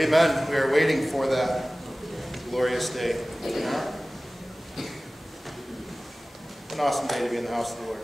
Amen. We are waiting for that glorious day. An awesome day to be in the house of the Lord.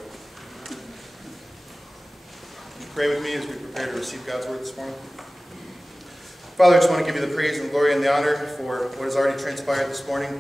Pray with me as we prepare to receive God's word this morning? Father, I just want to give you the praise and glory and the honor for what has already transpired this morning.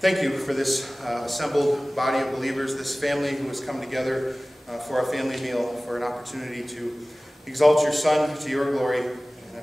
Thank you for this uh, assembled body of believers, this family who has come together uh, for a family meal, for an opportunity to exalt your Son to your glory.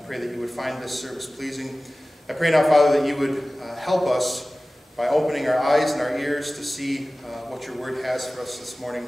And I pray that you would find this service pleasing. I pray now, Father, that you would uh, help us by opening our eyes and our ears to see uh, what your word has for us this morning.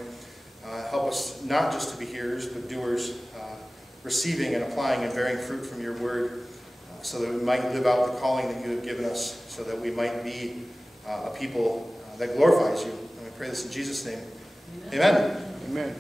Uh, help us not just to be hearers, but doers, uh, receiving and applying and bearing fruit from your word, uh, so that we might live out the calling that you have given us, so that we might be uh, a people that glorifies you. And we pray this in Jesus' name. Amen. Amen. Amen.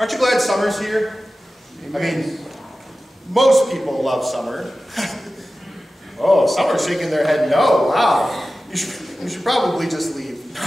Aren't you glad summer's here? I mean, most people love summer. oh, summer's shaking their head no. Wow. You should, you should probably just leave.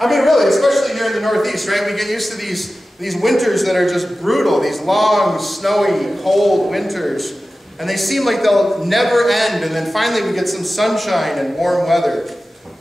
I mean, really, especially here in the Northeast, right? We get used to these, these winters that are just brutal, these long, snowy, cold winters. And they seem like they'll never end. And then finally we get some sunshine and warm weather.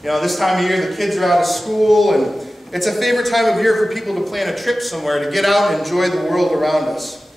You know, this time of year the kids are out of school and it's a favorite time of year for people to plan a trip somewhere, to get out and enjoy the world around us.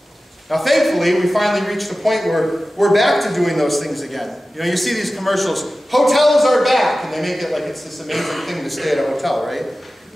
Now, thankfully, we finally reached a point where we're back to doing those things again. You know, you see these commercials, hotels are back, and they make it like it's this amazing thing to stay at a hotel, right?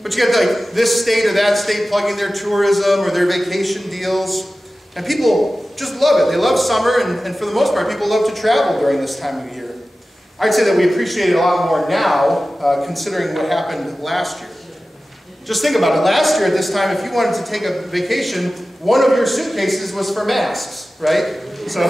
But you get like this state or that state plugging their tourism or their vacation deals. And people just love it. They love summer, and, and for the most part, people love to travel during this time of year. I'd say that we appreciate it a lot more now, uh, considering what happened last year. Just think about it. Last year at this time, if you wanted to take a vacation, one of your suitcases was for masks, right? So,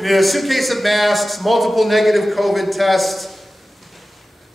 you know, a suitcase of masks, multiple negative COVID tests,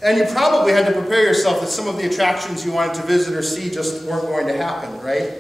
and you probably had to prepare yourself that some of the attractions you wanted to visit or see just weren't going to happen, right?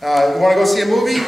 Uh, you want to go see a movie?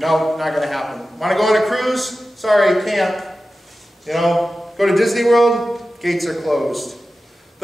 No, not going to happen. Want to go on a cruise? Sorry, can't. You know, go to Disney World? Gates are closed.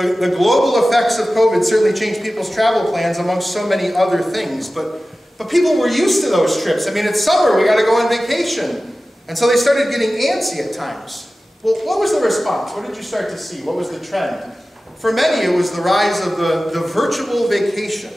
The, the global effects of COVID certainly changed people's travel plans amongst so many other things, but, but people were used to those trips. I mean, it's summer, we got to go on vacation. And so they started getting antsy at times. Well, what was the response? What did you start to see? What was the trend? For many, it was the rise of the, the virtual vacation.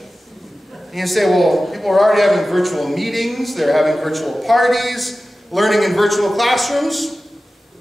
And you say, well, people are already having virtual meetings, they're having virtual parties, learning in virtual classrooms.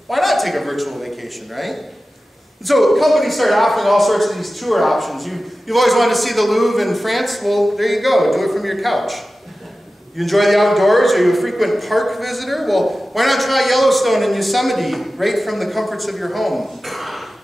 Why not take a virtual vacation, right? So companies started offering all sorts of these tour options. You, you've always wanted to see the Louvre in France? Well, there you go. Do it from your couch. You enjoy the outdoors? Are you a frequent park visitor? Well, why not try Yellowstone and Yosemite right from the comforts of your home?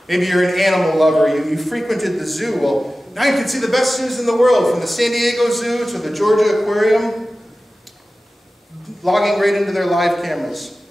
Maybe you're an animal lover. You, you frequented the zoo. Well, now you can see the best zoos in the world, from the San Diego Zoo to the Georgia Aquarium, logging right into their live cameras.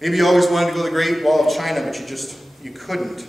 Maybe you always wanted to go to the Great Wall of China, but you just, you couldn't.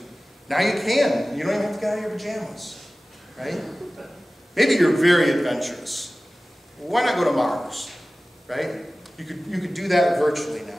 Now you can. You don't even have to get out of your pajamas, right? Maybe you're very adventurous. Why not go to Mars, right? You could, you could do that virtually now.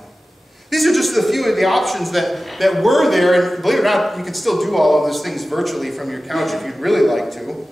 These are just a few of the options that, that were there, and believe it or not, you can still do all of those things virtually from your couch if you'd really like to.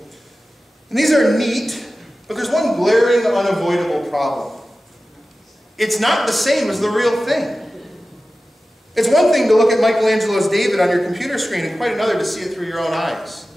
And these are neat, but there's one glaring, unavoidable problem. It's not the same as the real thing. It's one thing to look at Michelangelo's David on your computer screen and quite another to see it through your own eyes.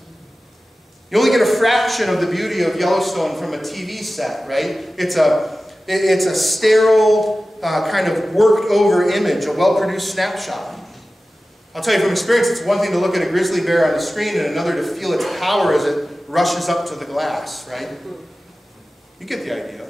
You only get a fraction of the beauty of Yellowstone from a TV set, right? It's a, it's a sterile, uh, kind of worked over image, a well-produced snapshot. I'll tell you from experience, it's one thing to look at a grizzly bear on the screen and another to feel its power as it rushes up to the glass, right? You get the idea.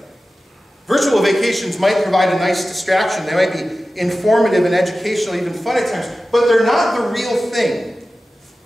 Virtual vacations might provide a nice distraction. They might be informative and educational, even fun at times, but they're not the real thing.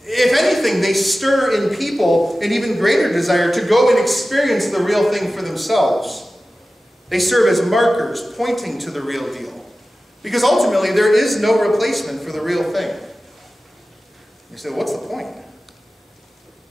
If anything, they stir in people an even greater desire to go and experience the real thing for themselves. They serve as markers pointing to the real deal. Because ultimately, there is no replacement for the real thing. You say, what's the point?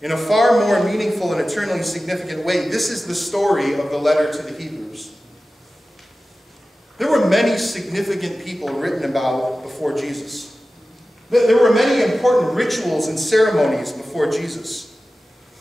In a far more meaningful and eternally significant way, this is the story of the letter to the Hebrews. There were many significant people written about before Jesus. There were many important rituals and ceremonies before Jesus.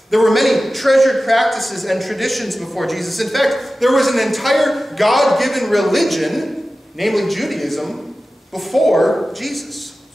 There were many treasured practices and traditions before Jesus. In fact, there was an entire God given religion, namely Judaism, before Jesus.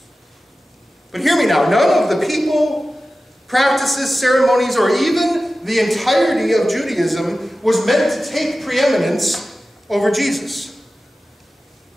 But hear me now, none of the people, practices, ceremonies, or even the entirety of Judaism was meant to take preeminence over Jesus.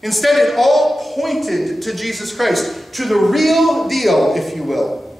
Instead, it all pointed to Jesus Christ, to the real deal, if you will.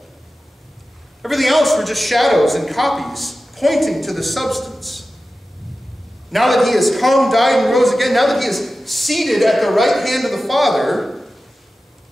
Everything else were just shadows and copies, pointing to the substance. Now that he has come, died, and rose again, now that he is seated at the right hand of the Father,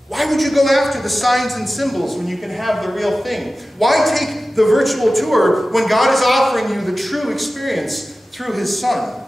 why would you go after the signs and symbols when you can have the real thing? Why take the virtual tour when God is offering you the true experience through his Son?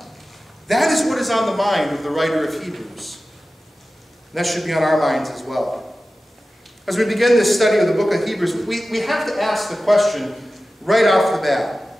That is what is on the mind of the writer of Hebrews. And that should be on our minds as well. As we begin this study of the book of Hebrews, we, we have to ask the question right off the bat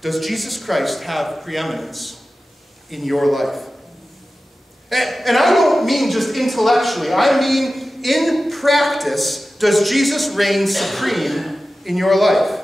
Does Jesus Christ have preeminence in your life? And, and I don't mean just intellectually, I mean in practice, does Jesus reign supreme in your life?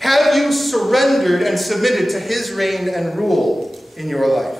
Have you surrendered and submitted to his reign and rule in your life?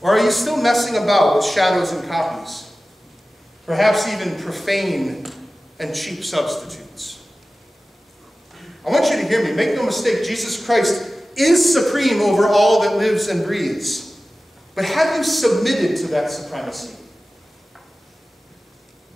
Or are you still messing about with shadows and copies? Perhaps even profane and cheap substitutes. I want you to hear me. Make no mistake, Jesus Christ is supreme over all that lives and breathes. But have you submitted to that supremacy?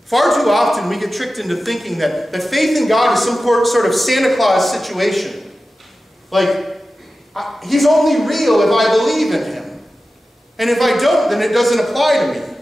Far too often we get tricked into thinking that, that faith in God is some sort of Santa Claus situation. Like, he's only real if I believe in him. And if I don't, then it doesn't apply to me.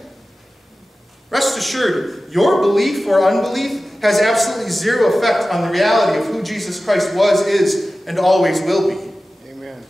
Rest assured, your belief or unbelief has absolutely zero effect on the reality of who Jesus Christ was, is, and always will be. Amen.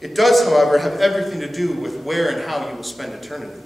It does, however, have everything to do with where and how you will spend eternity.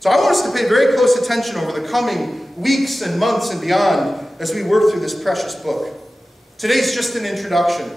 So I want us to pay very close attention over the coming weeks and months and beyond as we work through this precious book. Today's just an introduction.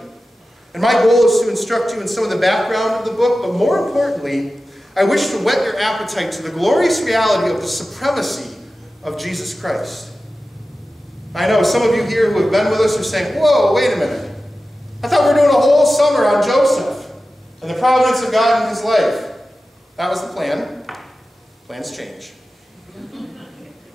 And my goal is to instruct you in some of the background of the book, but more importantly, I wish to whet your appetite to the glorious reality of the supremacy of Jesus Christ. I know some of you here who have been with us are saying, whoa, wait a minute. I thought we were doing a whole summer on Joseph and the providence of God in his life. That was the plan. Plans change.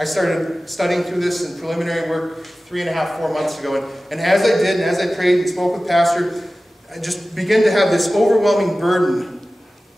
I started studying through this in preliminary work three and a half, four months ago. And, and as I did, and as I prayed and spoke with Pastor, I just began to have this overwhelming burden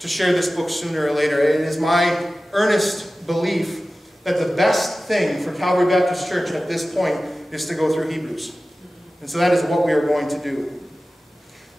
to share this book sooner or later. It is my earnest belief that the best thing for Calvary Baptist Church at this point is to go through Hebrews. And so that is what we are going to do.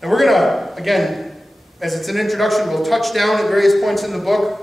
And we're going to, again, as it's an introduction, we'll touch down at various points in the book.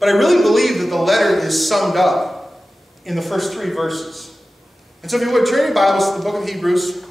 But I really believe that the letter is summed up in the first three verses. And so if you would, turn your Bibles to the book of Hebrews,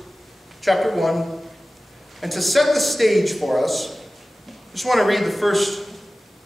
chapter 1. And to set the stage for us, I just want to read the first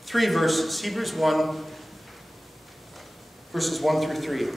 three verses. Hebrews 1, verses 1 through 3.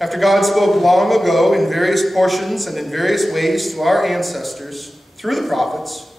After God spoke long ago in various portions and in various ways to our ancestors through the prophets,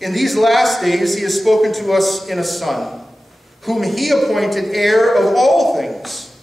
in these last days he has spoken to us in a Son, whom he appointed heir of all things,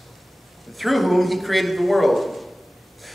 and through whom he created the world.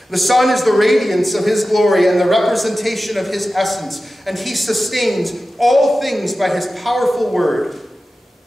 The Son is the radiance of his glory and the representation of his essence, and he sustains all things by his powerful word,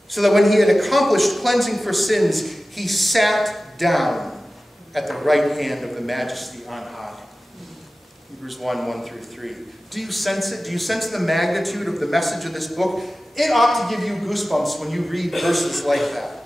so that when he had accomplished cleansing for sins, he sat down at the right hand of the majesty on high. Hebrews 1 1 through 3. Do you sense it? Do you sense the magnitude of the message of this book? It ought to give you goosebumps when you read verses like that.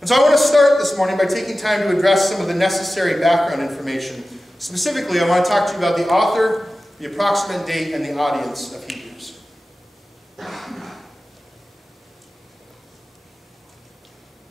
And so I want to start this morning by taking time to address some of the necessary background information. Specifically, I want to talk to you about the author, the approximate date, and the audience of Hebrews.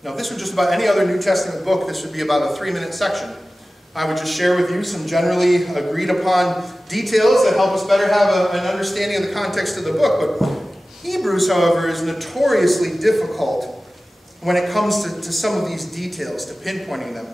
Now, if this were just about any other New Testament book, this would be about a three-minute section. I would just share with you some generally agreed upon details that help us better have a, an understanding of the context of the book. But Hebrews, however, is notoriously difficult when it comes to, to some of these details, to pinpointing them.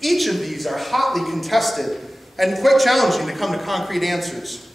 Each of these are hotly contested and quite challenging to come to concrete answers.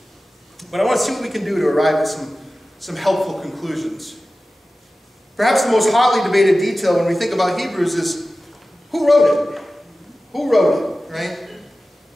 But I want to see what we can do to arrive at some, some helpful conclusions. Perhaps the most hotly debated detail when we think about Hebrews is who wrote it? Who wrote it? Right?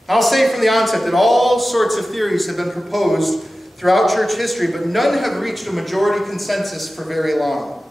I'll say from the onset that all sorts of theories have been proposed throughout church history, but none have reached a majority consensus for very long.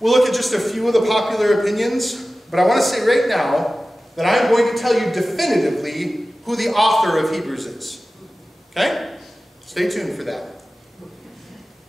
We'll look at just a few of the popular opinions, but I want to say right now that I'm going to tell you definitively who the author of Hebrews is. Okay? Stay tuned for that.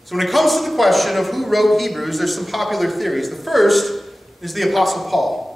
So when it comes to the question of who wrote Hebrews, there's some popular theories. The first is the Apostle Paul.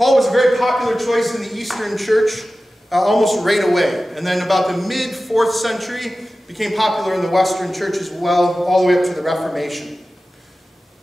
Paul was a very popular choice in the Eastern Church uh, almost right away. And then about the mid-4th century, became popular in the Western Church as well, all the way up to the Reformation.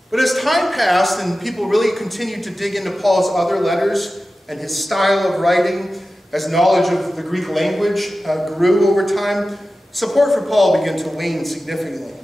But as time passed and people really continued to dig into Paul's other letters and his style of writing, as knowledge of the Greek language uh, grew over time, support for Paul began to wane significantly.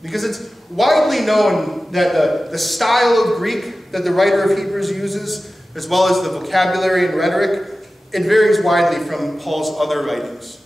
Because it's widely known that the, the style of Greek that the writer of Hebrews uses, as well as the vocabulary and rhetoric, it varies widely from Paul's other writings.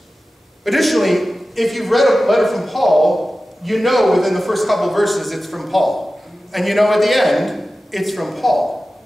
Additionally, if you've read a letter from Paul, you know within the first couple verses it's from Paul. And you know at the end, it's from Paul.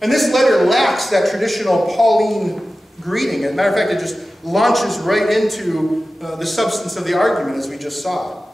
And this letter lacks that traditional Pauline greeting. As a matter of fact, it just launches right into uh, the substance of the argument as we just saw.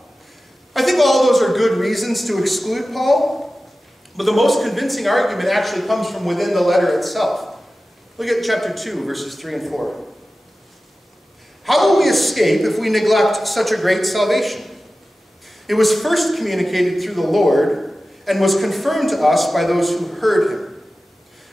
I think all those are good reasons to exclude Paul, but the most convincing argument actually comes from within the letter itself. Look at chapter 2, verses 3 and 4. How will we escape if we neglect such a great salvation? It was first communicated through the Lord and was confirmed to us by those who heard him.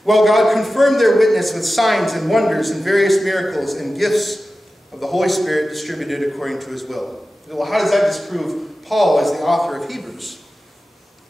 Well, God confirmed their witness with signs and wonders and various miracles and gifts of the Holy Spirit distributed according to his will. Well, how does that disprove Paul as the author of Hebrews.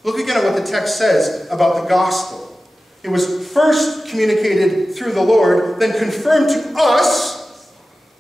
Look again at what the text says about the gospel. It was first communicated through the Lord, then confirmed to us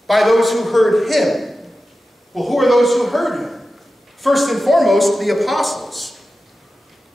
by those who heard him. Well, who are those who heard him? First and foremost, the apostles.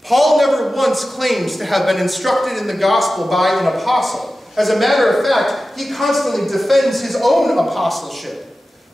Paul never once claims to have been instructed in the gospel by an apostle. As a matter of fact, he constantly defends his own apostleship.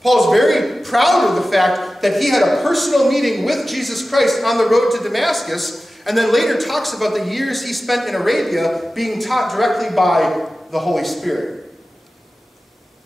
Paul's very proud of the fact that he had a personal meeting with Jesus Christ on the road to Damascus, and then later talks about the years he spent in Arabia being taught directly by the Holy Spirit.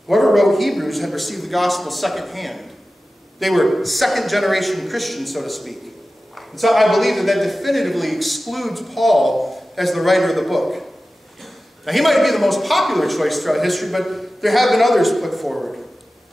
Whoever wrote Hebrews had received the gospel secondhand. They were second generation Christians, so to speak. And so I believe that that definitively excludes Paul as the writer of the book. Now, he might be the most popular choice throughout history, but there have been others put forward.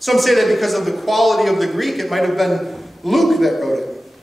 Some say that because of the quality of the Greek, it might have been Luke that wrote it.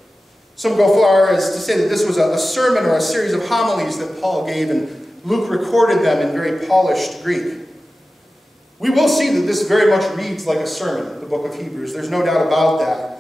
Some go far as to say that this was a, sermon or a series of homilies that Paul gave, and Luke recorded them in very polished Greek. We will see that this very much reads like a sermon, the book of Hebrews. There's no doubt about that.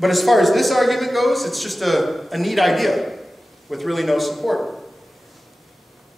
But as far as this argument goes, it's just a, a neat idea with really no support.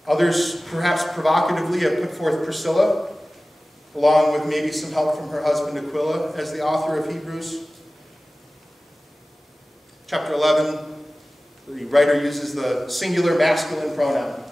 Others, perhaps provocatively, have put forth Priscilla along with maybe some help from her husband Aquila as the author of Hebrews. Chapter 11, the writer uses the singular masculine pronoun.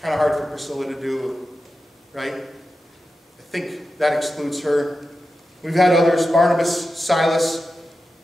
Kind of hard for Priscilla to do, right? I think that excludes her. We've had others, Barnabas, Silas,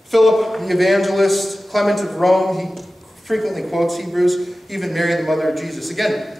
Philip the evangelist, Clement of Rome, he frequently quotes Hebrews, even Mary the mother of Jesus. Again,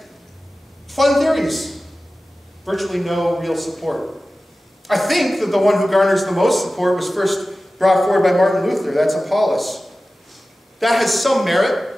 fun theories, virtually no real support. I think that the one who garners the most support was first brought forward by Martin Luther. That's Apollos. That has some merit.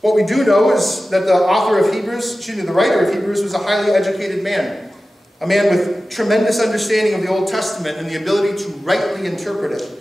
What we do know is that the author of Hebrews, excuse me, the writer of Hebrews was a highly educated man. A man with tremendous understanding of the Old Testament and the ability to rightly interpret it.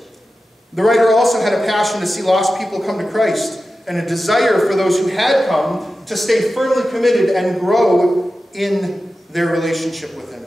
The writer also had a passion to see lost people come to Christ and a desire for those who had come to stay firmly committed and grow in their relationship with him.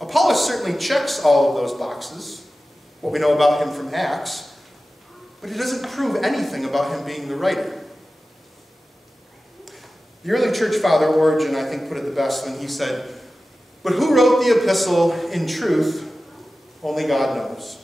Apollos certainly checks all of those boxes, what we know about him from Acts, but it doesn't prove anything about him being the writer. The early church father Origen, I think, put it the best when he said, But who wrote the epistle in truth? Only God knows.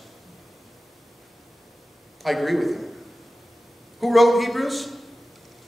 I agree with him. Who wrote Hebrews?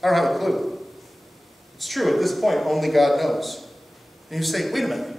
I don't have a clue. It's true, at this point, only God knows. And you say, wait a minute.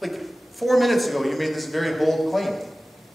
Like, four minutes ago you made this very bold claim.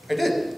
I did.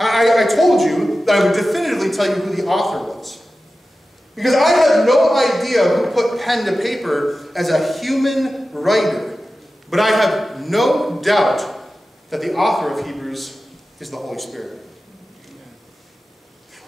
I, I told you that I would definitively tell you who the author was. Because I have no idea who put pen to paper as a human writer. But I have no doubt that the author of Hebrews is the Holy Spirit.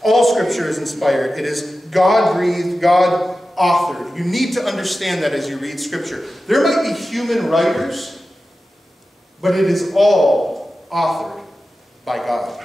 All scripture is inspired. It is God breathed, God authored. You need to understand that as you read scripture. There might be human writers, but it is all authored by God.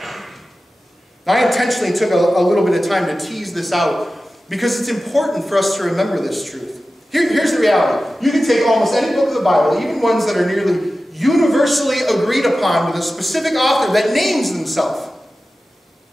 I intentionally took a, a, little bit of time to tease this out because it's important for us to remember this truth. Here, here's the reality. You can take almost any book of the Bible, even ones that are nearly universally agreed upon with a specific author that names themselves.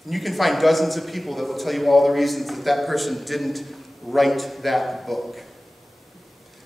And you can find dozens of people that will tell you all the reasons that that person didn't write that book.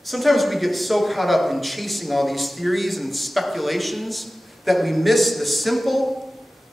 Sometimes we get so caught up in chasing all these theories and speculations that we miss the simple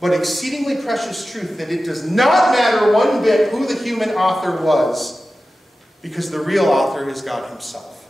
but exceedingly precious truth that it does not matter one bit who the human author was, because the real author is God Himself.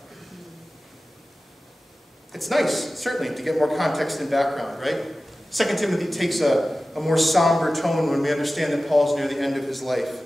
It's nice, certainly, to get more context and background, right? Second Timothy takes a, a more somber tone when we understand that Paul's near the end of his life.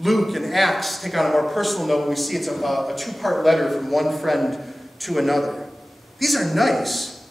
Luke and Acts take on a more personal note when we see it's a, a two-part letter from one friend to another. These are nice,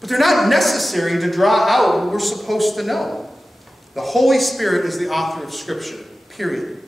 but they're not necessary to draw out what we're supposed to know. The Holy Spirit is the author of Scripture, period.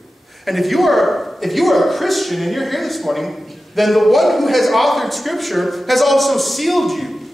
And if you are, if you are a Christian and you're here this morning, then the one who has authored Scripture has also sealed you,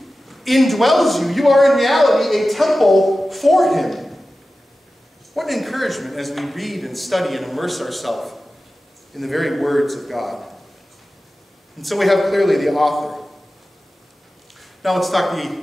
indwells you. You are in reality a temple for him. What an encouragement as we read and study and immerse ourselves in the very words of God. And so we have clearly the author. Now let's talk the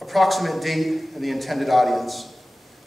approximate date and the intended audience.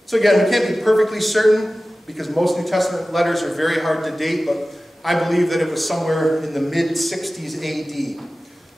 So again, we can't be perfectly certain because most New Testament letters are very hard to date, but I believe that it was somewhere in the mid-60s AD.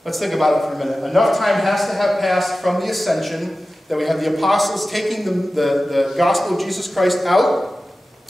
Let's think about it for a minute. Enough time has to have passed from the ascension that we have the apostles taking the, the, the gospel of Jesus Christ out,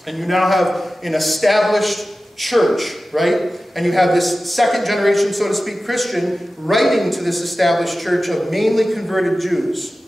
and you now have an established church, right? And you have this second generation, so to speak, Christian writing to this established church of mainly converted Jews.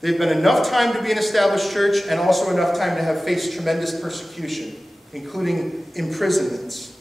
They've been enough time to be an established church and also enough time to have faced tremendous persecution including imprisonments.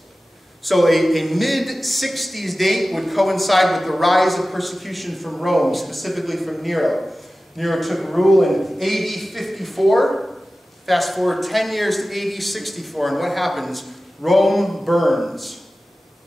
So a, a mid-60s date would coincide with the rise of persecution from Rome, specifically from Nero. Nero took rule in AD 54. Fast forward 10 years to AD 64, and what happens? Rome burns.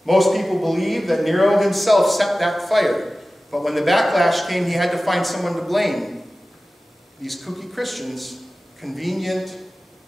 Most people believe that Nero himself set that fire. But when the backlash came, he had to find someone to blame. These kooky Christians, convenient,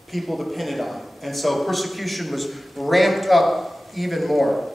people to pin it on. And so persecution was ramped up even more.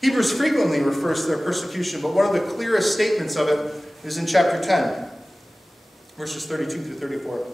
Hebrews frequently refers to their persecution, but one of the clearest statements of it is in chapter 10, verses 32 through 34.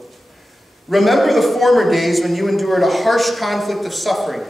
Remember the former days when you endured a harsh conflict of suffering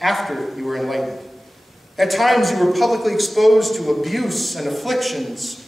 after you were enlightened. At times you were publicly exposed to abuse and afflictions.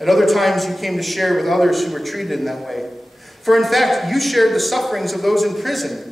At other times you came to share with others who were treated in that way. For in fact, you shared the sufferings of those in prison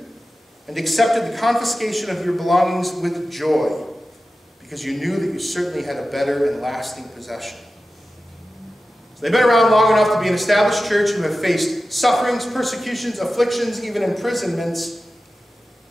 and accepted the confiscation of your belongings with joy, because you knew that you certainly had a better and lasting possession. So they've been around long enough to be an established church who have faced sufferings, persecutions, afflictions, even imprisonments.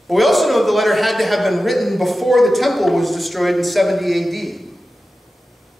But we also know the letter had to have been written before the temple was destroyed in 70 AD.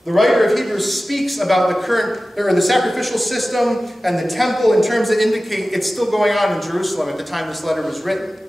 The writer of Hebrews speaks about the current, or the sacrificial system and the temple in terms that indicate it's still going on in Jerusalem at the time this letter was written.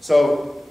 So,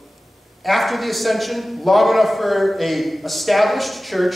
after the ascension, long enough for a established church,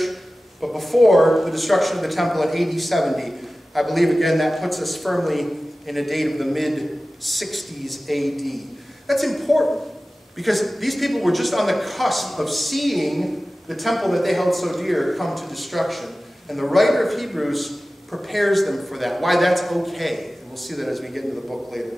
but before the destruction of the temple in AD 70. I believe, again, that puts us firmly in a date of the mid-60s AD. That's important because these people were just on the cusp of seeing the temple that they held so dear come to destruction. And the writer of Hebrews prepares them for that, why that's okay. And we'll see that as we get into the book later.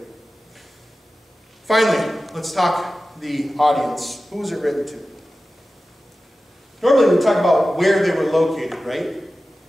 Finally, let's talk the audience. Who was it written to? Normally we talk about where they were located, right?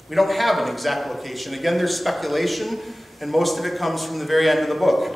We don't have an exact location. Again, there's speculation, and most of it comes from the very end of the book.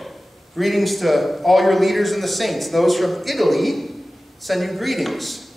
Greetings to all your leaders and the saints. Those from Italy send you greetings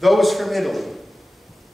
those from Italy.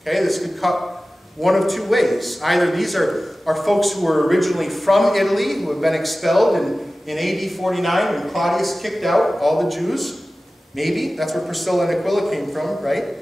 Okay, this could cut one of two ways. Either these are, are folks who were originally from Italy, who have been expelled in, in AD 49 when Claudius kicked out all the Jews. Maybe. That's where Priscilla and Aquila came from, right?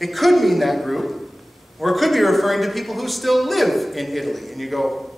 It could mean that group. Or it could be referring to people who still live in Italy. And you go,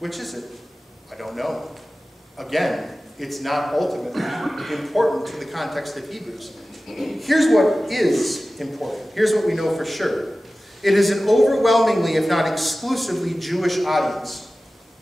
which is it? I don't know. Again, it's not ultimately important to the context of Hebrews. Here's what is important. Here's what we know for sure. It is an overwhelmingly, if not exclusively, Jewish audience.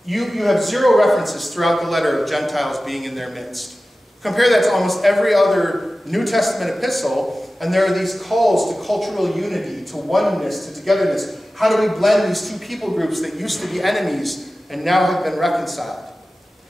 You, you have zero references throughout the letter of Gentiles being in their midst. Compare that to almost every other New Testament epistle, and there are these calls to cultural unity, to oneness, to togetherness. How do we blend these two people groups that used to be enemies and now have been reconciled?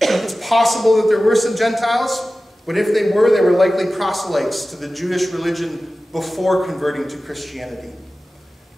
It's possible that there were some Gentiles, but if they were, they were likely proselytes to the Jewish religion before converting to Christianity.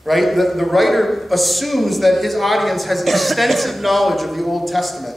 Right? The, the writer assumes that his audience has extensive knowledge of the Old Testament,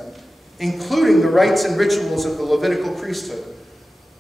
including the rites and rituals of the Levitical priesthood.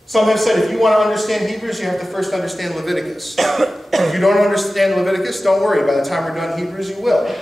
Some have said if you want to understand Hebrews, you have to first understand Leviticus. if you don't understand Leviticus, don't worry. By the time we're done Hebrews, you will.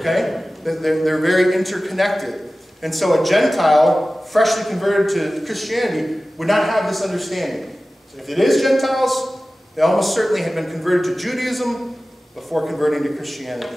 Okay? They're, they're very interconnected. And so a Gentile, freshly converted to Christianity, would not have this understanding. So if it is Gentiles, they almost certainly had been converted to Judaism before converting to Christianity.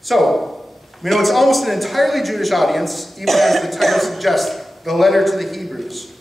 So, we know it's almost an entirely Jewish audience, even as the title suggests, the letter to the Hebrews.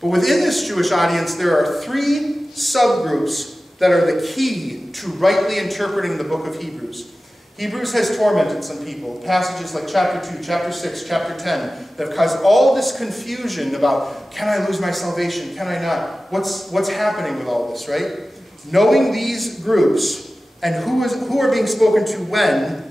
But within this Jewish audience, there are three subgroups that are the key to rightly interpreting the book of Hebrews. Hebrews has tormented some people. Passages like chapter 2, chapter 6, chapter 10 that have caused all this confusion about can I lose my salvation? Can I not? What's, what's happening with all this, right? Knowing these groups and who, is, who are being spoken to when,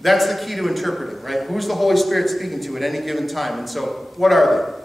that's the key to interpreting, right? Who's the Holy Spirit speaking to at any given time? And so, what are they?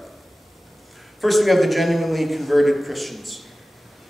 First, we have the genuinely converted Christians.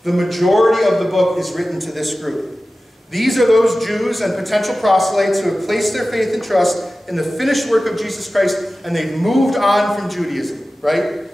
The majority of the book is written to this group. These are those Jews and potential proselytes who have placed their faith and trust in the finished work of Jesus Christ and they've moved on from Judaism, right?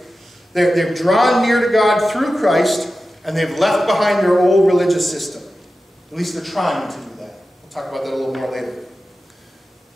they they've drawn near to God through Christ and they've left behind their old religious system. At least they're trying to do that. We'll talk about that a little more later.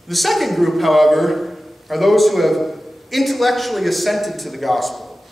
The second group, however, are those who have intellectually assented to the gospel,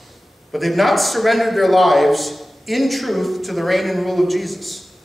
but they've not surrendered their lives in truth to the reign and rule of Jesus.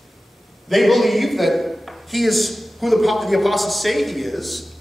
They believe that he is who the, the apostles say he is,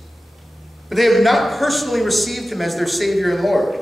but they have not personally received him as their Savior and Lord.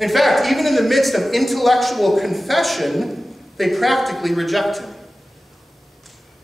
In fact, even in the midst of intellectual confession, they practically reject him.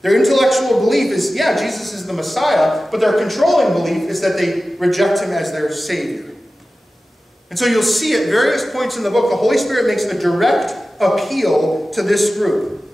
Their intellectual belief is, yeah, Jesus is the Messiah, but their controlling belief is that they reject him as their Savior. And so you'll see at various points in the book, the Holy Spirit makes a direct appeal to this group.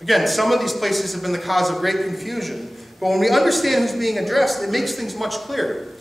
Again, some of these places have been the cause of great confusion. But when we understand who's being addressed, it makes things much clearer.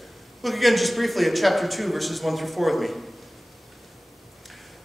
Look again just briefly at chapter 2, verses 1 through 4 with me.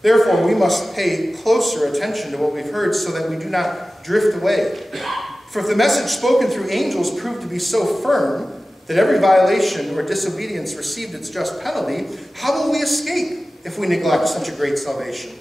Therefore, we must pay closer attention to what we've heard so that we do not drift away. For if the message spoken through angels proved to be so firm that every violation or disobedience received its just penalty, how will we escape if we neglect such a great salvation?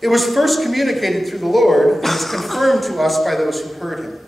It was first communicated through the Lord and is confirmed to us by those who heard him.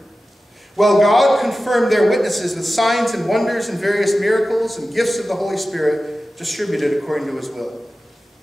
Well, God confirmed their witnesses with signs and wonders and various miracles and gifts of the Holy Spirit distributed according to his will.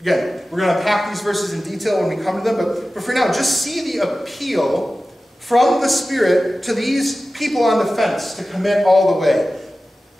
Again, we're going to unpack these verses in detail when we come to them, but, but for now, just see the appeal from the Spirit to these people on the fence to commit all the way.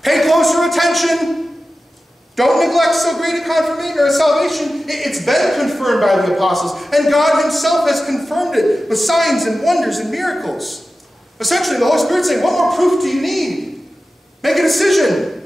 Pay closer attention don't neglect so great a confirmation or salvation. It's been confirmed by the apostles, and God Himself has confirmed it with signs and wonders and miracles. Essentially, the Holy Spirit saying, What more proof do you need? Make a decision.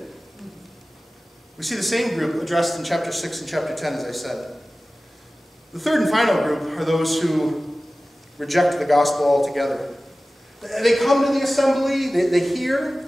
We see the same group addressed in chapter 6 and chapter 10, as I said. The third and final group are those who reject the gospel altogether. They come to the assembly, they, they hear,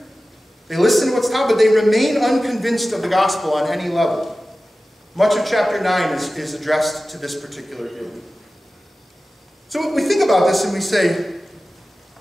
they listen to what's taught, but they remain unconvinced of the gospel on any level. Much of chapter 9 is, is addressed to this particular group. So we think about this and we say,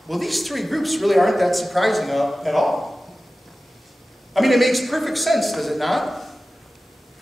well, these three groups really aren't that surprising uh, at all. I mean, it makes perfect sense, does it not?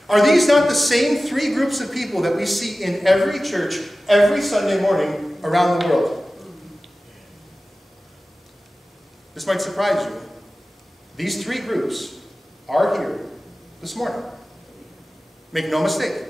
Are these not the same three groups of people that we see in every church every Sunday morning around the world? This might surprise you. These three groups are here this morning. Make no mistake.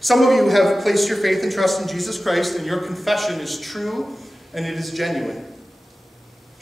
Some of you have placed your faith and trust in Jesus Christ, and your confession is true and it is genuine.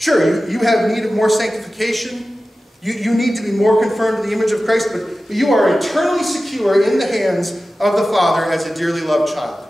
Sure, you, you have need of more sanctification, You, you need to be more confirmed to the image of Christ, but, but you are eternally secure in the hands of the Father as a dearly loved child.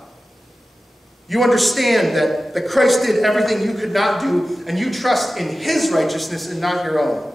You understand that, that Christ did everything you could not do, and you trust in His righteousness and not your own.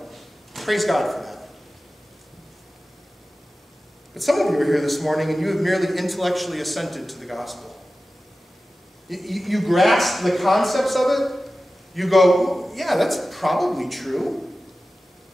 Praise God for that. But some of you are here this morning and you have merely intellectually assented to the gospel. You, you, you grasp the concepts of it. You go, yeah, that's probably true.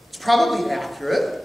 It's probably accurate.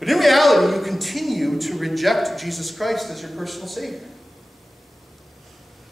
But in reality, you continue to reject Jesus Christ as your personal Savior.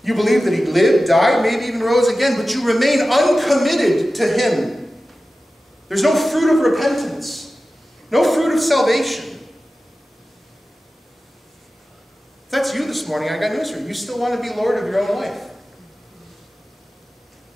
You believe that He lived, died, maybe even rose again, but you remain uncommitted to Him. There's no fruit of repentance, no fruit of salvation. If that's you this morning, I got news for you. You still want to be Lord of your own life.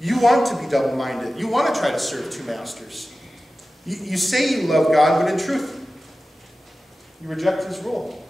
You want to be double minded. You want to try to serve two masters. You, you say you love God, but in truth, you reject His rule.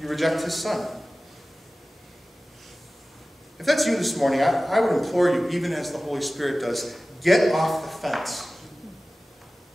You reject His Son. If that's you this morning, I, I would implore you, even as the Holy Spirit does, get off the fence.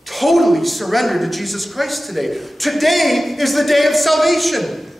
Totally surrender to Jesus Christ today. Today is the day of salvation.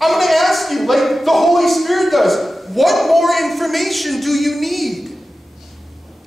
I'm going to ask you, like the Holy Spirit does, what more information do you need?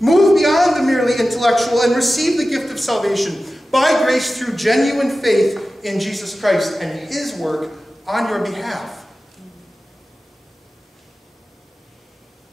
Move beyond the merely intellectual and receive the gift of salvation by grace through genuine faith in Jesus Christ and His work on your behalf.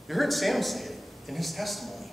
You heard Sam say it in his testimony.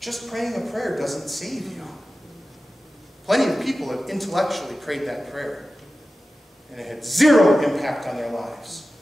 Just praying a prayer doesn't save you. Plenty of people have intellectually prayed that prayer, and it had zero impact on their lives.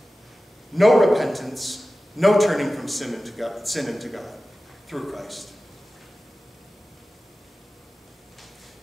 No repentance, no turning from sin into God, sin into God through Christ.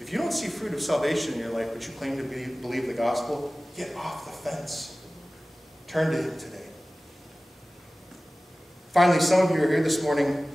If you don't see fruit of salvation in your life, but you claim to be, believe the gospel, get off the fence. Turn to Him today. Finally, some of you are here this morning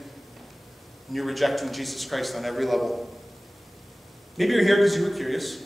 and you're rejecting Jesus Christ on every level. Maybe you're here because you were curious.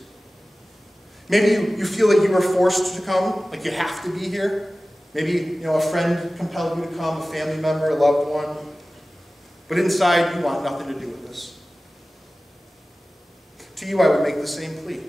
Maybe you, you feel like you were forced to come, like you have to be here. Maybe you know a friend compelled you to come, a family member, a loved one. But inside, you want nothing to do with this. To you, I would make the same plea.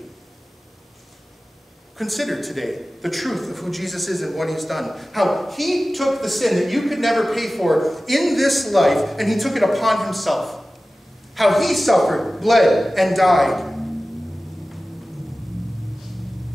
Consider today the truth of who Jesus is and what he's done. How he took the sin that you could never pay for in this life and he took it upon himself. How he suffered, bled, and died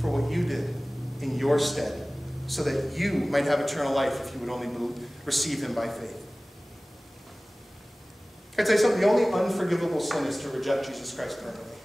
for what you did in your stead so that you might have eternal life if you would only receive him by faith. Can I tell you something? The only unforgivable sin is to reject Jesus Christ permanently.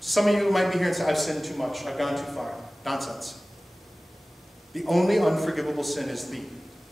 Some of you might be here and say, I've sinned too much. I've gone too far. Nonsense. The only unforgivable sin is the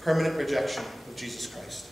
permanent rejection of Jesus Christ.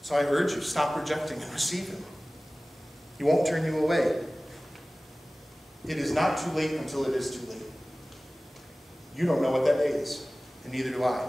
So I urge you, stop rejecting and receive him. He won't turn you away. It is not too late until it is too late. You don't know what that day is, and neither do I.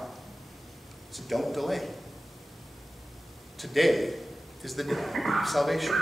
So don't delay. Today is the day of salvation.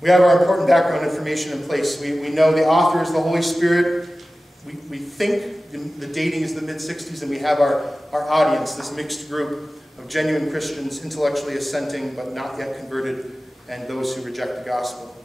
We have our important background information in place. We, we know the author is the Holy Spirit. We, we think the dating is the mid-60s, and we have our, our audience, this mixed group of genuine Christians, intellectually assenting but not yet converted, and those who reject the gospel.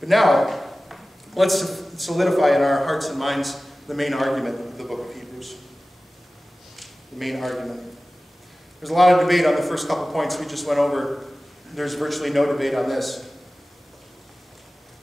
But now, let's solidify in our hearts and minds the main argument of the book of Hebrews. The main argument. There's a lot of debate on the first couple points we just went over. There's virtually no debate on this.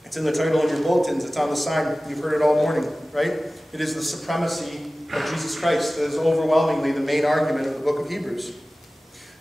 It's in the title of your bulletins. It's on the sign. You've heard it all morning, right? It is the supremacy of Jesus Christ that is overwhelmingly the main argument of the book of Hebrews.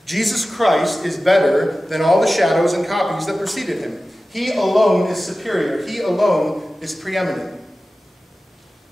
Jesus Christ is better than all the shadows and copies that preceded him. He alone is superior. He alone is preeminent.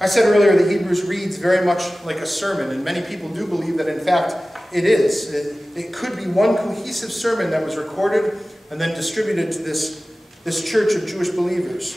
I said earlier that Hebrews reads very much like a sermon, and many people do believe that in fact it is. It, it could be one cohesive sermon that was recorded and then distributed to this this church of Jewish believers.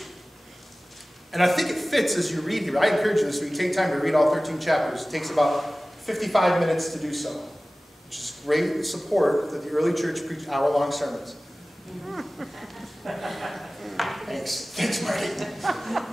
And I think it fits as you read here. I encourage you this week, take time to read all 13 chapters. It takes about 55 minutes to do so, which is great support that the early church preached hour-long sermons. Thanks. Thanks, Marty.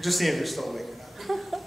Just seeing if you're still awake or not.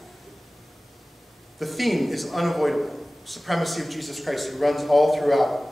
The theme is unavoidable. supremacy of Jesus Christ who runs all throughout.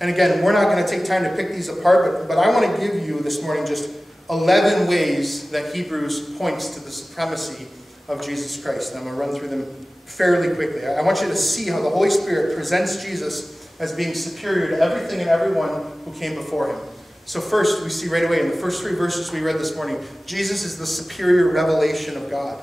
And again, we're not going to take time to pick these apart, but, but I want to give you this morning just 11 ways that Hebrews points to the supremacy of Jesus Christ. And I'm going to run through them fairly quickly. I want you to see how the Holy Spirit presents Jesus as being superior to everything and everyone who came before him. So first, we see right away in the first three verses we read this morning, Jesus is the superior revelation of God.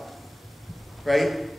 Right?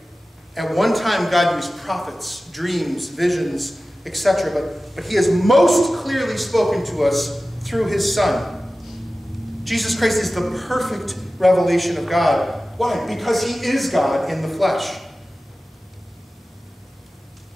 At one time, God used prophets, dreams, visions, etc. But, but he has most clearly spoken to us through his Son. Jesus Christ is the perfect revelation of God. Why? Because he is God in the flesh.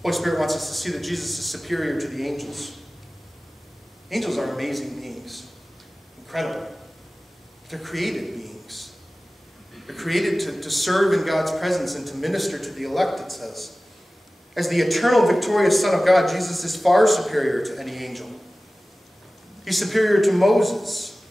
Holy Spirit wants us to see that Jesus is superior to the angels. Angels are amazing beings, incredible. They're created beings. They're created to, to serve in God's presence and to minister to the elect, it says. As the eternal, victorious Son of God, Jesus is far superior to any angel. He's superior to Moses.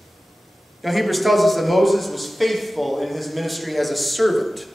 Now, Hebrews tells us that Moses was faithful in his ministry as a servant.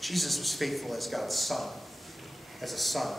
Jesus was faithful as God's son, as a son.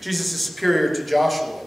Jesus is superior to Joshua.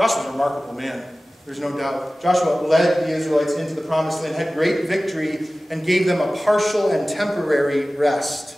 Joshua was a remarkable man, there's no doubt. Joshua led the Israelites into the promised land, had great victory, and gave them a partial and temporary rest.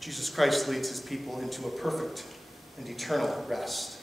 Jesus Christ leads his people into a perfect and eternal rest.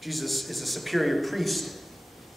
Jesus is a superior priest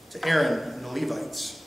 to Aaron and the Levites.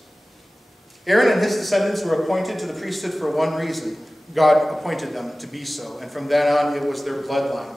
Aaron and his descendants were appointed to the priesthood for one reason. God appointed them to be so, and from then on it was their bloodline.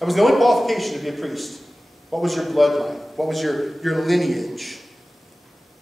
That was the only qualification to be a priest. What was your bloodline? What was your, your lineage?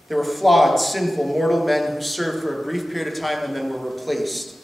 They were flawed, sinful, mortal men who served for a brief period of time and then were replaced.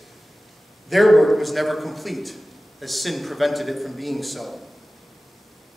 Their work was never complete, as sin prevented it from being so.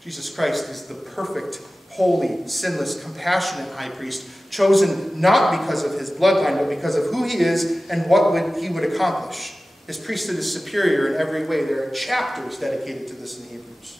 Jesus Christ is the perfect, holy, sinless, compassionate high priest, chosen not because of his bloodline, but because of who he is and what would, he would accomplish. His priesthood is superior in every way. There are chapters dedicated to this in Hebrews.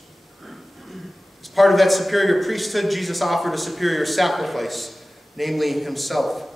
As part of that superior priesthood, Jesus offered a superior sacrifice, namely himself.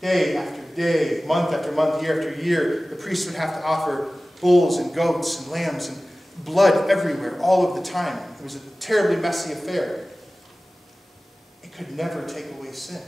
Day after day, month after month, year after year, the priest would have to offer bulls and goats and lambs and blood everywhere, all of the time. It was a terribly messy affair. It could never take away sin.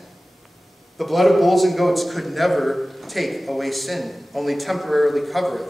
The blood of bulls and goats could never take away sin, only temporarily cover it.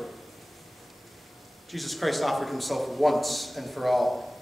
Jesus Christ offered himself once and for all.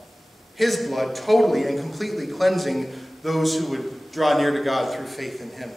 His blood totally and completely cleansing those who would draw near to God through faith in him.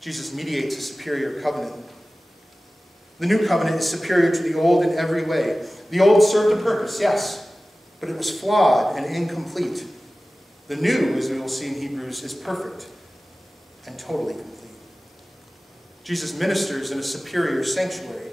Jesus mediates a superior covenant. The new covenant is superior to the old in every way. The old served a purpose, yes, but it was flawed and incomplete. The new, as we will see in Hebrews, is perfect and totally complete. Jesus ministers in a superior sanctuary.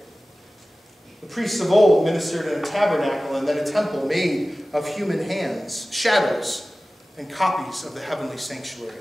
The priests of old ministered in a tabernacle and then a temple made of human hands, shadows, and copies of the heavenly sanctuary.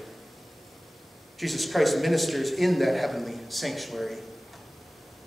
Jesus Christ ministers in that heavenly sanctuary,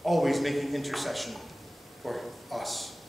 always making intercession for us.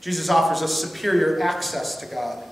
Jesus offers us superior access to God.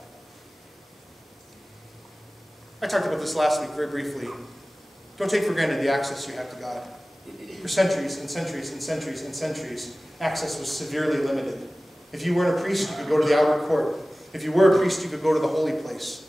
I talked about this last week very briefly. Don't take for granted the access you have to God. For centuries and centuries and centuries and centuries, access was severely limited. If you weren't a priest, you could go to the outer court. If you were a priest, you could go to the holy place.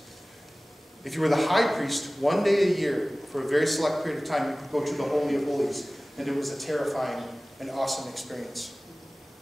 If you were the high priest, one day a year, for a very select period of time, you could go to the Holy of Holies, and it was a terrifying and awesome experience.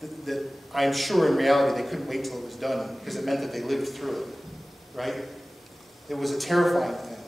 That, that I am sure in reality they couldn't wait till it was done, because it meant that they lived through it, right? It was a terrifying thing.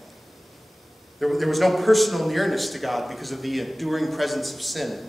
There, there was no personal nearness to God because of the enduring presence of sin.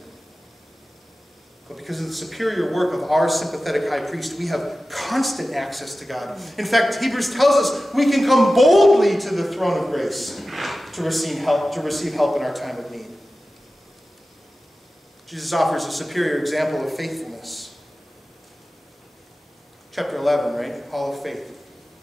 But because of the superior work of our sympathetic high priest, we have constant access to God. In fact, Hebrews tells us we can come boldly to the throne of grace to receive help, to receive help in our time of need. Jesus offers a superior example of faithfulness. Chapter 11, right? Hall of Faith.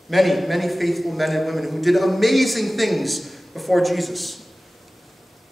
Many, many faithful men and women who did amazing things before Jesus,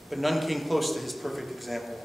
but none came close to his perfect example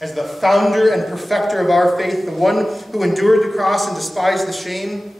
as the founder and perfecter of our faith, the one who endured the cross and despised the shame,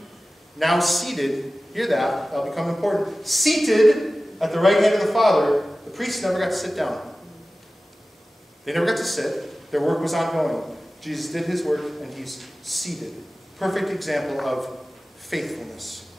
now seated, hear that, that'll become important, seated at the right hand of the Father, the priests never got to sit down. They never got to sit. Their work was ongoing. Jesus did his work, and he's seated. Perfect example of faithfulness.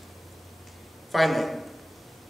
Finally,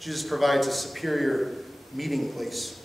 Jesus provides a superior meeting place.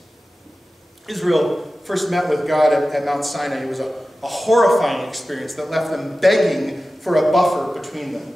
Israel first met with God at, at Mount Sinai. It was a, a, horrifying experience that left them begging for a buffer between them.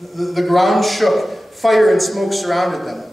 The, the ground shook, fire and smoke surrounded them.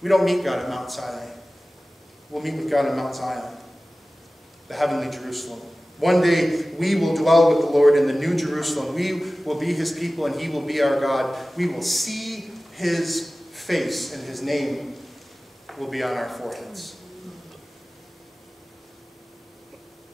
We don't meet God at Mount Sinai. We'll meet with God at Mount Zion, the heavenly Jerusalem. One day we will dwell with the Lord in the new Jerusalem. We will be his people and he will be our God. We will see his face and his name will be on our foreheads.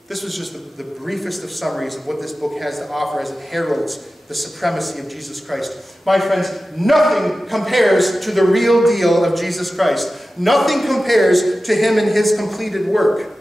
This was just the, the, briefest of summaries of what this book has to offer as it heralds the supremacy of Jesus Christ. My friends, nothing compares to the real deal of Jesus Christ. Nothing compares to him and his completed work.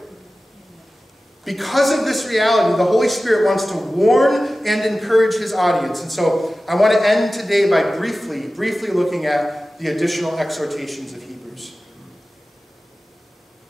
Because of this reality, the Holy Spirit wants to warn and encourage his audience. And so I want to end today by briefly, briefly looking at the additional exhortations of Hebrews.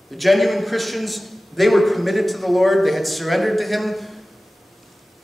The genuine Christians, they were committed to the Lord, they had surrendered to him,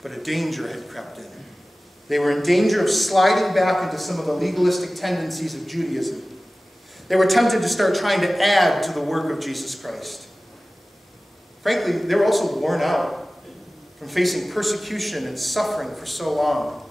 but a danger had crept in. They were in danger of sliding back into some of the legalistic tendencies of Judaism. They were tempted to start trying to add to the work of Jesus Christ. Frankly, they were also worn out from facing persecution and suffering for so long.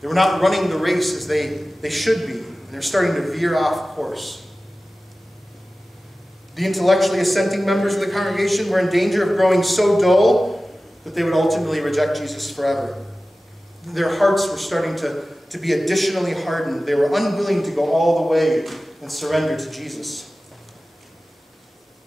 They were not running the race as they, they should be, they're starting to veer off course. The intellectually assenting members of the congregation were in danger of growing so dull that they would ultimately reject Jesus forever. Their hearts were starting to, to be additionally hardened. They were unwilling to go all the way and surrender to Jesus.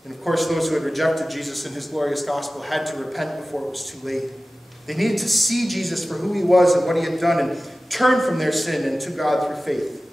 And of course, those who had rejected Jesus and his glorious gospel had to repent before it was too late. They needed to see Jesus for who he was and what he had done and turn from their sin and to God through faith.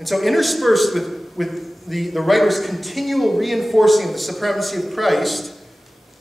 And so, interspersed with, with the, the writer's continual reinforcing of the supremacy of Christ,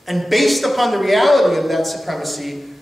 and based upon the reality of that supremacy,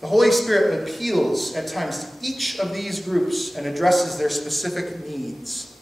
the Holy Spirit appeals at times to each of these groups and addresses their specific needs.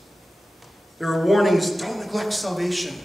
There are warnings don't neglect salvation.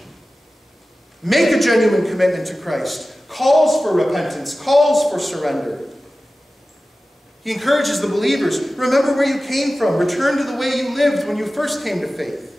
Make a genuine commitment to Christ. Calls for repentance, calls for surrender. He encourages the believers remember where you came from, return to the way you lived when you first came to faith.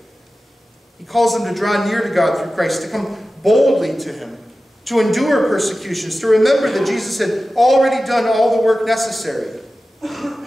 He calls them to draw near to God through Christ, to come boldly to Him, to endure persecutions, to remember that Jesus had already done all the work necessary.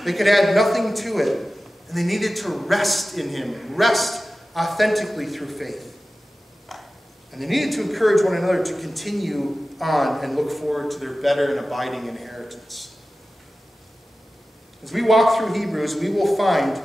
They could add nothing to it, and they needed to rest in Him, rest authentically through faith. And they needed to encourage one another to continue on and look forward to their better and abiding inheritance. As we walk through Hebrews, we will find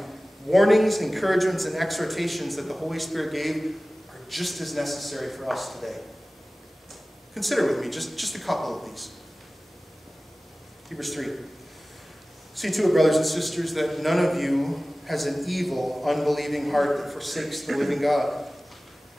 warnings, encouragements, and exhortations that the Holy Spirit gave are just as necessary for us today. Consider with me just, just a couple of these. Hebrews 3. See to it, brothers and sisters, that none of you has an evil, unbelieving heart that forsakes the living God.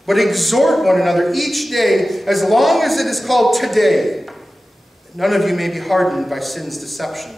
But exhort one another each day, as long as it is called today, that none of you may be hardened by sin's deception.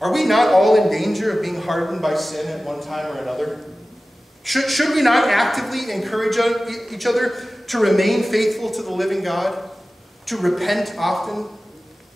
Are we not all in danger of being hardened by sin at one time or another? Should, should we not actively encourage each other to remain faithful to the living God? To repent often?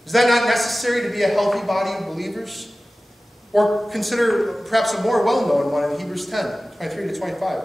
Is that not necessary to be a healthy body of believers? Or consider perhaps a more well-known one in Hebrews 10, 23 to 25.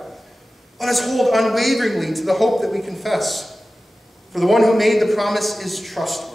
Let us hold unwaveringly to the hope that we confess. For the one who made the promise is trustworthy.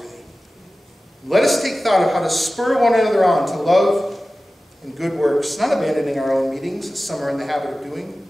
Let us take thought of how to spur one another on to love and good works, not abandoning our own meetings, as some are in the habit of doing,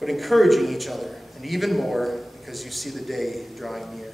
but encouraging each other, and even more because you see the day drawing near.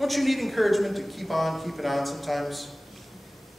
Don't you need encouragement to keep on keeping on sometimes?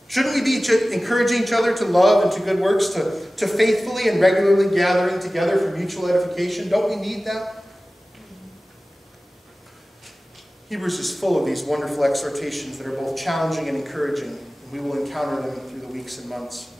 Shouldn't we be encouraging each other to love and to good works, to, to faithfully and regularly gathering together for mutual edification? Don't we need that? Hebrews is full of these wonderful exhortations that are both challenging and encouraging, and we will encounter them through the weeks and months.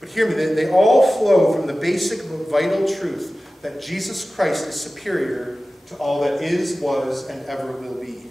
But hear me, they, they all flow from the basic but vital truth that Jesus Christ is superior to all that is, was, and ever will be.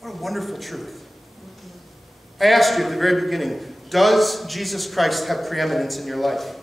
What a wonderful truth. I asked you at the very beginning, does Jesus Christ have preeminence in your life?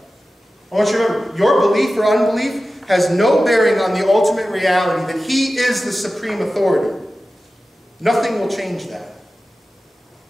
I want you to remember, your belief or unbelief has no bearing on the ultimate reality that He is the supreme authority. Nothing will change that.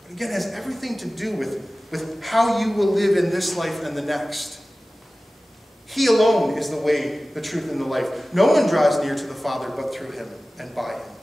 But again, it has everything to do with, with how you will live in this life and the next. He alone is the way, the truth, and the life. No one draws near to the Father but through Him and by Him.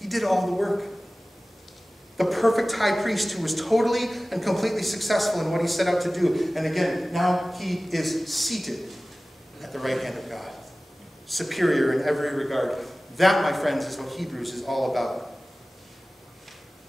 He did all the work. The perfect high priest who was totally and completely successful in what he set out to do. And again, now he is seated at the right hand of God, superior in every regard. That, my friends, is what Hebrews is all about.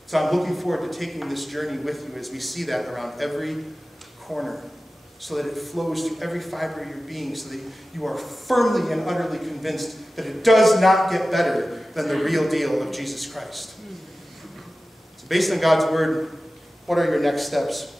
So I'm looking forward to taking this journey with you as we see that around every corner, so that it flows through every fiber of your being, so that you are firmly and utterly convinced that it does not get better than the real deal of Jesus Christ. So based on God's word, what are your next steps?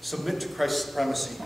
Submit to Christ's supremacy.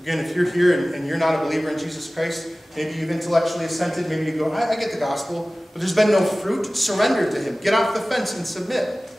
Again, if you're here and, and, you're not a believer in Jesus Christ, maybe you've intellectually assented, maybe you go, I, I, get the gospel, but there's been no fruit, surrender to Him. Get off the fence and submit.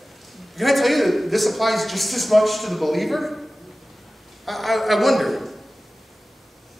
Can I tell you that this applies just as much to the believer? I, I, I wonder,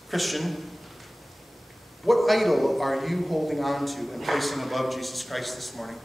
Christian, what idol are you holding on to and placing above Jesus Christ this morning?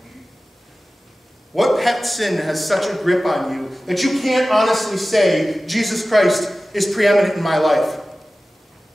What pet sin has such a grip on you that you can't honestly say, Jesus Christ is preeminent in my life?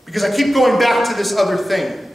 Because I keep going back to this other thing.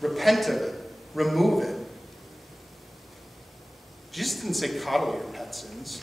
Repent of it. Remove it. Jesus didn't say coddle your pet sins.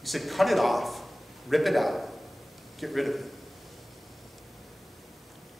He said cut it off. Rip it out. Get rid of it.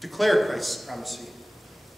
Declare Christ's supremacy.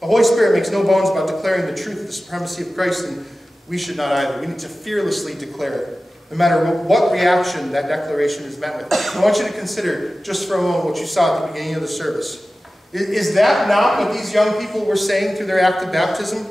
The Holy Spirit makes no bones about declaring the truth of the supremacy of Christ, and we should not either. We need to fearlessly declare it, no matter what reaction that declaration is met with. I want you to consider, just for a moment, what you saw at the beginning of the service. Is that not what these young people were saying through their act of baptism?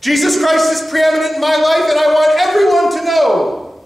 Jesus Christ is preeminent in my life, and I want everyone to know.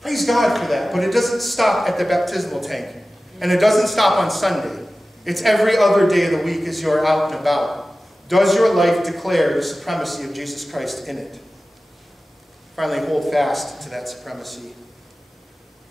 Praise God for that, but it doesn't stop at the baptismal tank, and it doesn't stop on Sunday. It's every other day of the week as you're out and about. Does your life declare the supremacy of Jesus Christ in it? Finally, hold fast to that supremacy.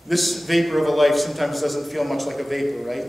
This vapor of a life sometimes doesn't feel much like a vapor, right?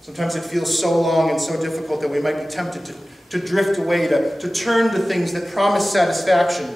Sometimes it feels so long and so difficult that we might be tempted to, to drift away, to, to turn to things that promise satisfaction,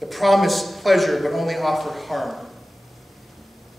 that promise pleasure, but only offer harm.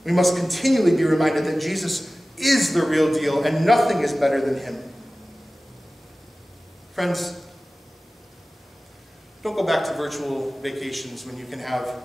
We must continually be reminded that Jesus is the real deal, and nothing is better than him. Friends, don't go back to virtual vacations when you can have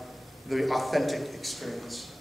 the authentic experience.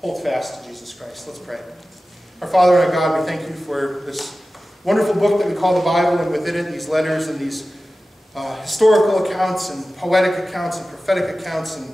Hold fast to Jesus Christ. Let's pray. Our Father and our God, we thank you for this wonderful book that we call the Bible, and within it, these letters and these uh, historical accounts and poetic accounts and prophetic accounts, and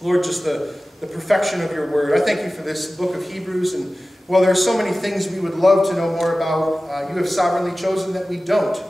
Lord, just the, the perfection of your word. I thank you for this book of Hebrews and while there are so many things we would love to know more about. Uh, you have sovereignly chosen that we don't.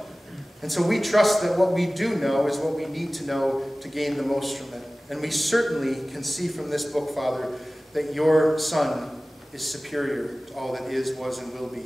And so we trust that what we do know is what we need to know to gain the most from it. And we certainly can see from this book, Father, that your Son is superior to all that is, was, and will be.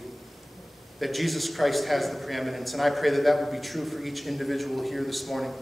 That Jesus Christ has the preeminence. And I pray that that would be true for each individual here this morning.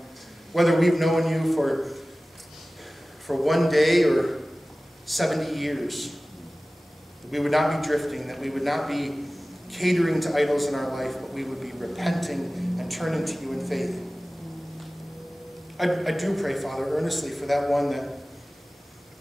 Whether we've known you for, for one day or 70 years, that we would not be drifting, that we would not be catering to idols in our life, but we would be repenting and turning to you in faith. I, I do pray, Father, earnestly for that one that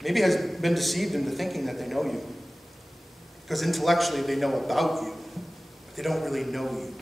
maybe has been deceived into thinking that they know you. Because intellectually they know about you, but they don't really know you.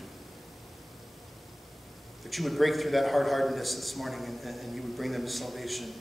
That you would break through that hard-heartedness this morning and, and you would bring them to salvation.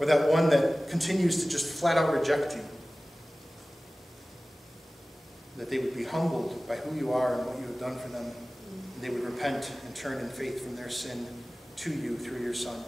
Or that one that continues to just flat out reject you that they would be humbled by who you are and what you have done for them. They would repent and turn in faith from their sin to you through your Son.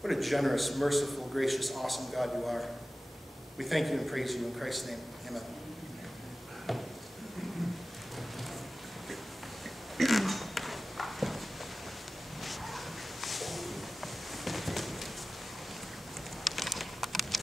What a generous, merciful, gracious, awesome God you are. We thank you and praise you in Christ's name. Amen.